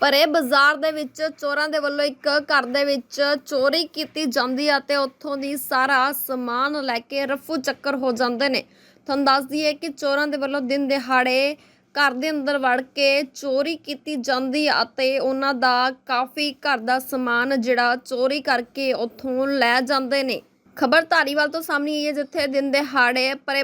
ਪਰ ਬਾਜ਼ਾਰ ਦੇ ਵਿੱਚ ਚੋਰਾਂ ਦੇ ਵੱਲੋਂ ਇੱਕ ਘਰ ਦੇ ਵਿੱਚ ਚੋਰੀ ਕੀਤੀ ਜਾਂਦੀ ਹੈ ਤੇ ਉੱਥੋਂ ਦੀ ਸਾਰਾ ਸਮਾਨ ਲੈ ਕੇ ਰਫੂ ਚੱਕਰ ਹੋ ਜਾਂਦੇ ਨੇ। ਤੁਹਾਨੂੰ ਦੱਸ ਦਈਏ ਕਿ ਚੋਰਾਂ ਦੇ ਵੱਲੋਂ ਦਿਨ ਦਿਹਾੜੇ ਘਰ ਦੇ ਅੰਦਰ ਵੜ ਕੇ ਚੋਰੀ ਕੀਤੀ ਜਾਂਦੀ ਹੈ ਅਤੇ ਉਹਨਾਂ ਦਾ ਕਾਫੀ ਘਰ ਦਾ ਸਮਾਨ ਜਿਹੜਾ ਚੋਰੀ ਕਰਕੇ ਉੱਥੋਂ ਲੈ ਜਾਂਦੇ ਨੇ। ਖਬਰ ਧਾਰੀਵਾਲ ਤੋਂ ਸਾਹਮਣੇ ਆਈ ਹੈ ਜਿੱਥੇ ਦਿਨ ਦਿਹਾੜੇ ਪਰੇ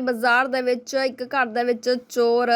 ਬਾਜ਼ਾਰ ਦੇ ਵਿੱਚ ਇੱਕ ਘਰ ਦੇ ਵਿੱਚ ਚੋਰ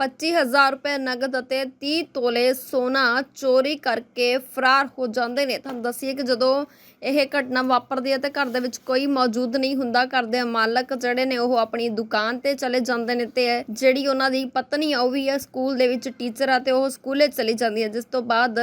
25000 ਰੁਪਏ ਨਗਦ ਅਤੇ 30 ਤੋਲੇ ਸੋਨਾ ਚੋਰੀ ਕਰਕੇ ਫਰਾਰ ਹੋ ਜਾਂਦੇ ਨੇ। ਤੁਹਾਨੂੰ ਦੱਸੀਏ ਕਿ ਜਦੋਂ ਇਹ ਘਟਨਾ ਵਾਪਰਦੀ ਹੈ ਤਾਂ ਘਰ ਦੇ ਵਿੱਚ ਕੋਈ ਮੌਜੂਦ ਨਹੀਂ ਹੁੰਦਾ। ਘਰ ਦੇ ਮਾਲਕ ਜਿਹੜੇ ਨੇ ਉਹ ਆਪਣੀ ਦੁਕਾਨ ਤੇ ਚਲੇ ਜਾਂਦੇ ਨੇ ਤੇ ਜਿਹੜੀ ਉਹਨਾਂ ਦੀ ਪਤਨੀ ਆ, ਉਹ ਵੀ ਹੈ ਸਕੂਲ ਦੇ ਵਿੱਚ ਟੀਚਰ ਆ ਤੇ ਉਹ ਸਕੂਲੇ ਚਲੀ ਜਾਂਦੀ ਹੈ। ਜਿਸ ਤੋਂ ਬਾਅਦ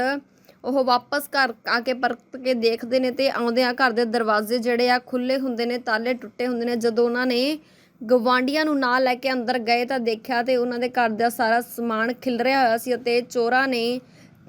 ਉਹ ਵਾਪਸ ਘਰ ਆ ਕੇ ਪਰਤ ਕੇ ਦੇਖਦੇ ਨੇ ਤੇ ਆਉਂਦਿਆਂ ਘਰ ਦੇ ਦਰਵਾਜ਼ੇ ਜਿਹੜੇ ਆ ਖੁੱਲੇ ਹੁੰਦੇ ਨੇ, ਤਾਲੇ ਟੁੱਟੇ ਹੁੰਦੇ ਨੇ। ਜਦੋਂ ਉਹਨਾਂ ਨੇ ਗਵਾਂਡੀਆਂ ਨੂੰ ਨਾਲ ਲੈ ਕੇ ਅੰਦਰ ਗਏ ਤਾਂ ਦੇਖਿਆ ਤੇ ਉਹਨਾਂ ਦੇ ਘਰ ਦਾ ਸਾਰਾ ਸਮਾਨ ਖਿਲਰਿਆ ਹੋਇਆ ਸੀ ਅਤੇ ਚੋਰਾਂ ਨੇ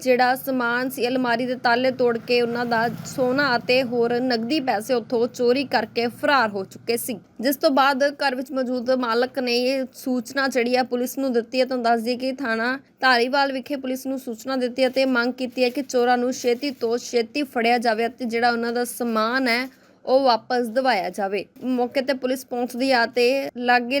ਜਿਹੜਾ ਸਮਾਨ ਸੀ, ਅਲਮਾਰੀ ਦੇ ਤਾਲੇ ਤੋੜ ਕੇ ਉਹਨਾਂ ਦਾ ਸੋਨਾ ਅਤੇ ਹੋਰ ਨਗਦੀ ਪੈਸੇ ਉੱਥੋਂ ਚੋਰੀ ਕਰਕੇ ਫਰਾਰ ਹੋ ਚੁੱਕੇ ਸੀ। ਜਿਸ ਤੋਂ ਬਾਅਦ ਘਰ ਵਿੱਚ ਮੌਜੂਦ ਮਾਲਕ ਨੇ ਇਹ ਸੂਚਨਾ ਜਿਹੜੀ ਹੈ ਪੁਲਿਸ ਨੂੰ ਦਿੱਤੀ ਹੈ ਤੁਹਾਨੂੰ ਦੱਸ ਦਈਏ ਕਿ ਥਾਣਾ ਧਾਰੀਵਾਲ ਵਿਖੇ ਪੁਲਿਸ ਨੂੰ ਸੂਚਨਾ ਦਿੱਤੀ ਅਤੇ ਮੰਗ ਕੀਤੀ ਹੈ ਕਿ ਚੋਰਾਂ ਨੂੰ ਛੇਤੀ ਤੋਂ ਛੇਤੀ ਫੜਿਆ ਜਾਵੇ ਅਤੇ ਜਿਹੜਾ ਉਹਨਾਂ ਦਾ ਸਮਾਨ ਹੈ ਉਹ ਵਾਪਸ ਦਿਵਾਇਆ ਜਾਵੇ। ਮੌਕੇ ਤੇ ਪੁਲਿਸ ਪਹੁੰਚਦੀ ਆ ਤੇ ਲਾਗੇ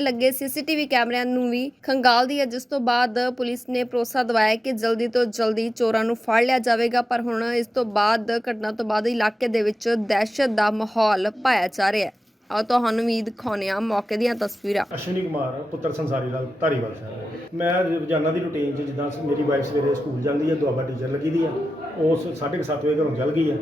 ਲੱਗੇ ਸੀਸੀਟੀਵੀ ਕੈਮਰਿਆਂ ਨੂੰ ਵੀ ਖੰਗਾਲਦੀ ਹੈ ਜਿਸ ਤੋਂ ਬਾਅਦ ਪੁਲਿਸ ਨੇ ਭਰੋਸਾ ਦਿਵਾਇਆ ਕਿ ਜਲਦੀ ਤੋਂ ਜਲਦੀ ਚੋਰਾਂ ਨੂੰ ਫੜ ਲਿਆ ਜਾਵੇਗਾ। ਪਰ ਹੁਣ ਇਸ ਤੋਂ ਬਾਅਦ, ਘਟਨਾ ਤੋਂ ਬਾਅਦ ਇਲਾਕੇ ਦੇ ਵਿੱਚ ਦਹਿਸ਼ਤ ਦਾ ਮਾਹੌਲ ਪਾਇਆ ਜਾ ਰਿਹਾ ਹੈ। ਆ ਤੁਹਾਨੂੰ ਵੀ ਦਿਖਾਉਂਦੇ ਹਾਂ ਮੌਕੇ ਦੀਆਂ ਤਸਵੀਰਾਂ। ਅਸ਼ਵਨੀ ਕੁਮਾਰ, ਪੁੱਤਰ ਸੰਸਾਰੀ ਲਾਲ, ਧਾਰੀਵਾਲ ਸਾਹਿਬ। ਮੈਂ ਰੋਜ਼ਾਨਾ ਦੀ ਰੁਟੀਨ 'ਚ ਜਿੱਦਾਂ ਮੇਰੀ ਵਾਈਫ ਸਵੇਰੇ ਸਕੂਲ ਜਾਂਦੀ ਹੈ ਦੁਆਬਾ ਟੀਚਰ ਲੱਗੀ ਦੀ ਆ। ਉਸ 7:30 ਵਜੇ ਘਰੋਂ ਚੱਲ ਗਈ ਹੈ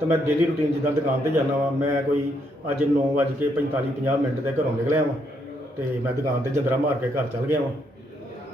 ਤੇ ਮੈਂ ਡੇਲੀ ਰੁਟੀਨ ਜਿੱਦਾਂ ਦੁਕਾਨ ਤੇ ਜਾਂਦਾ ਵਾਂ। ਮੈਂ ਕੋਈ ਅੱਜ 9:45 50 ਮਿੰਟ ਦੇ ਘਰੋਂ ਨਿਕਲਿਆ ਵਾਂ। ਤੇ ਮੈਂ ਦੁਕਾਨ ਤੇ ਜੰਦਰਾ ਮਾਰ ਕੇ ਘਰ ਚੱਲ ਗਿਆ ਵਾਂ।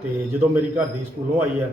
ਤੇ ਜਦੋਂ ਮੇਰੀ ਘਰ ਦੀ ਸਕੂਲੋਂ ਆਈ ਹੈ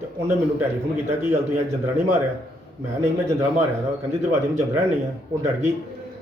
ਤੇ ਉਹਨੇ ਮੈਨੂੰ ਟੈਲੀਫੋਨ ਕੀਤਾ, ਕਿ ਗੱਲ ਤੁਸੀਂ ਅੱਜ ਜੰਦਰਾ ਨਹੀਂ ਮਾਰਿਆ? ਮੈਂ ਨਹੀਂ, ਮੈਂ ਜੰਦਰਾ ਮਾਰਿਆ ਦਾ ਕਹਿੰਦੀ, ਦਰਵਾਜ਼ੇ ਨੂੰ ਜੰਦਰਾ ਨਹੀਂ ਆ। ਉਹ ਡਰ ਗਈ।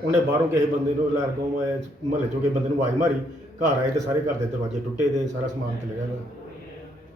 ਉਹਨੇ ਬਾਹਰੋਂ ਕਿਸੇ ਬੰਦੇ ਨੂੰ ਲਾਗੋਂ ਮਹੱਲੇ ਚੋਂ ਕਿਸੇ ਬੰਦੇ ਨੂੰ ਆਵਾਜ਼ ਮਾਰੀ, ਘਰ ਆਏ ਤੇ ਸਾਰੇ ਘਰ ਦੇ ਦਰਵਾਜ਼ੇ ਟੁੱਟੇ ਤੇ ਸਾਰਾ ਸਮਾਨ ਚਲੇ ਗਿਆ ਵਾ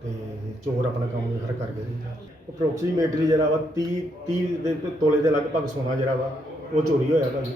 ਤੇ ਚੋਰ ਆਪਣਾ ਕੰਮ ਹਰ ਕਰ ਗਏ ਜੀ ਅਪਰੋਕਸੀਮੇਟਲੀ ਜਿਹੜਾ ਵਾ 30 30 ਦੇ ਤੋਂ ਤੋਲੇ ਦੇ ਲਗਭਗ ਸੋਨਾ ਜਿਹੜਾ ਵਾ, ਉਹ ਚੋਰੀ ਹੋਇਆ ਭਾਜੀ।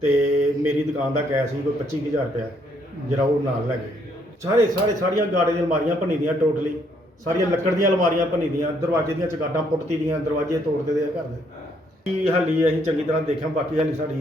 ਤੇ ਮੇਰੀ ਦੁਕਾਨ ਦਾ ਕੈਸ਼ ਸੀ ਕੋਈ 25000 ਰੁਪਇਆ, ਜਿਹੜਾ ਉਹ ਨਾਲ ਲੈ ਗਏ। ਸਾਰੇ ਸਾਰੇ, ਸਾਰੀਆਂ ਗਾੜੇ ਦੀਆਂ ਅਲਮਾਰੀਆਂ ਭੰਨੀ ਦੀਆਂ ਟੋਟਲੀ ਸਾਰੀਆਂ ਲੱਕੜ ਦੀਆਂ ਅਲਮਾਰੀਆਂ ਭੰਨੀ ਦੀਆਂ, ਦਰਵਾਜ਼ੇ ਦੀਆਂ ਚਗਾਟਾਂ ਪੁੱਟਤੀ ਦੀਆਂ, ਦਰਵਾਜ਼ੇ ਤੋੜਦੇ ਦੇ ਆ ਘਰ ਦੇ। ਕੀ ਹਾਲੀ ਅਸੀਂ ਚੰਗੀ ਤਰ੍ਹਾਂ ਦੇਖਿਆ ਬਾਕੀ ਹਾਲੀ ਸਾਡੀ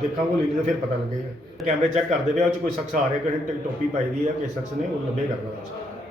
ਦੇਖਾਂਗੇ ਲਈ ਤਾਂ ਫਿਰ ਪਤਾ ਲੱਗੇਗਾ ਕੈਮਰੇ ਚੈੱਕ ਕਰਦੇ ਪਿਆ ਉਹ ਚ ਕੋਈ ਸ਼ਖਸ ਆ ਰਿਹਾ ਕਿਸੇ ਟੋਪੀ ਪਾਈ ਦੀ ਆ ਕਿਸੇ ਸ਼ਖਸ ਨੇ ਉਹ ਲੱਭੇ ਕਰਦਾ।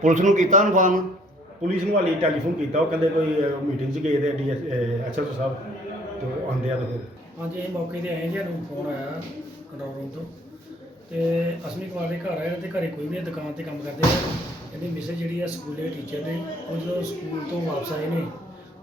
ਪੁਲਿਸ ਨੂੰ ਕੀਤਾ ਇਨਫਾਰਮ ਪੁਲਿਸ ਨੂੰ ਹਾਲੀ ਟੈਲੀਫੋਨ ਕੀਤਾ ਉਹ ਕਹਿੰਦੇ ਕੋਈ ਮੀਟਿੰਗ 'ਚ ਗਏ ਦੇ ਡੀ ਐਸਐਚਓ ਸਾਹਿਬ ਤੇ ਉਹ ਆਉਂਦੇ ਆ ਤੇ ਫਿਰ। ਹਾਂਜੀ ਇਹ ਮੌਕੇ ਤੇ ਆਏ ਜੀ ਸਾਨੂੰ ਫੋਨ ਆਇਆ ਕੰਟਰੋਲ ਰੂਮ ਤੋਂ। ਤੇ ਅਸਮੀ ਕੁਮਾਰ ਦੇ ਘਰ ਆਏ ਤੇ ਘਰੇ ਕੋਈ ਵੀ ਨਹੀਂ, ਦੁਕਾਨ ਤੇ ਕੰਮ ਕਰਦੇ ਆ। ਇਹਦੀ ਮਿਸੇ ਜਿਹੜੀ ਆ ਸਕੂਲੇ ਟੀਚਰ ਨੇ ਉਹ ਜਦੋਂ ਸਕੂਲ ਤੋਂ ਵਾਪਸ ਆਏ ਨੇ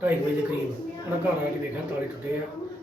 2:30 ਵਜੇ ਦੇ ਕਰੀਬ। ਉਹਨਾਂ ਘਰ ਆ ਕੇ ਦੇਖਿਆ ਤਾਲੇ ਟੁੱਟੇ ਆ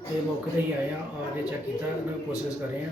ਤੇ ਮੌਕੇ ਤੇ ਹੀ ਆਏ ਆ ਆ ਕੇ ਚੈੱਕ ਕੀਤਾ ਉਹਨਾਂ ਨੂੰ ਕੋਸ਼ਿਸ਼ ਕਰ ਰਹੇ ਆ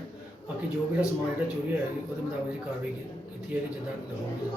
ਬਾਕੀ ਜੋ ਵੀ ਇਹਦਾ ਸਮਾਨ ਜਿਹੜਾ ਚੋਰੀ ਹੋਇਆ ਜੀ, ਉਹਦੇ ਮੁਤਾਬਕ ਜੀ ਕਾਰਵਾਈ ਕੀ- ਕੀਤੀ ਹੈ ਕਿ ਜਿੱਦਾਂ ਲਗਾਉਣੀ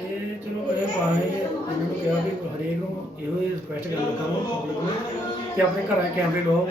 ਇਹ ਚਲੋ ਇਹ ਪਾਏ ਇਹਨਾਂ ਨੂੰ ਕਿਹਾ ਵੀ ਹਰੇਕ ਨੂੰ ਇਹੋ ਹੀ ਰਿਕੁਐਸਟ ਕਰ ਲੋਕਾਂ ਨੂੰ public ਨੂੰ ਕਿ ਆਪਣੇ ਘਰਾਂ 'ਚ ਕੈਮਰੇ ਲਵਾਓ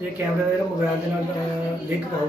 ਤੇ ਕੈਮਰੇ ਦਾ ਜਿਹੜਾ ਮੋਬਾਈਲ ਦੇ ਨਾਲ ਲਿੰਕ ਕਰੋ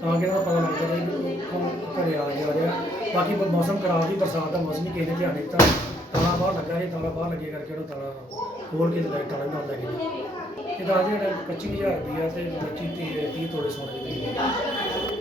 ਤਾਂ ਕਿ ਇਹਨਾਂ ਦਾ ਪਤਾ ਲੱਗ ਜਾਵੇ ਕਿ ਕੌਣ ਘਰੇ ਆ ਜਾ ਰਿਹਾ। ਬਾਕੀ ਬ- ਮੌਸਮ ਖਰਾਬ ਸੀ ਬਰਸਾਤ ਦਾ ਮੌਸਮ ਹੀ ਕਿਸੇ ਨੇ ਧਿਆਨ ਨਹੀਂ ਦਿੱਤਾ। ਤਾਲਾ ਬਾਹਰ ਲੱਗਾ ਸੀ ਤਾਲਾ ਬਾਹਰ ਲੱਗੇ ਕਰਕੇ ਉਹਨੂੰ ਤਾਲਾ ਖੋਲ ਕੇ ਤੇ ਲੈ ਤਾਲਾ ਨਾਲ ਲੈ ਕੇ ਇਹ ਦੱਸ 25000 ਰੁਪਇਆ ਤੇ 25 30 ਤੋਲੇ ਸੋਨੇ ਦੀ।